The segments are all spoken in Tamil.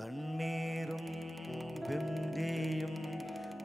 தண்ணீரும் வெந்தேயும்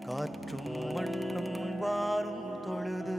காற்றும் மண்ணும் வாரும் தொழுது.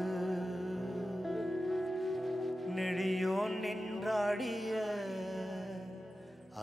நெடியோன் நின்றாடிய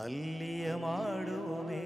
அல்லியமாடுவோமே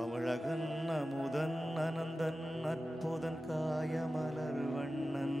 அமிழகன் அமுதன் அனந்தன் அற்புதன் காயமலர் வண்ணன்.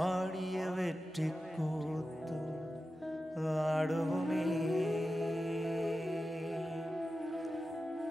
ஆடிய வெற்றிக்கோ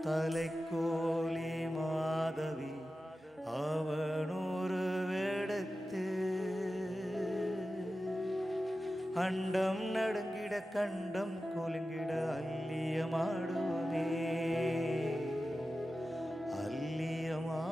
தலைக்கோலி மாதவி அவனொரு வேடத்து. அண்டம் நடங்கிட கண்டம் கொலுங்கிட அல்லியமாடுவமே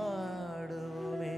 அல்லியமாடுவமே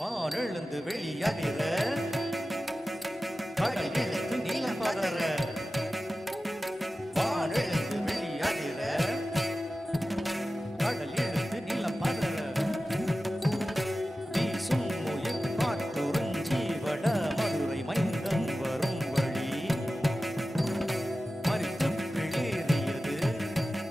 வானெழுந்து வெளியதிர கடல்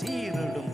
சீரடும்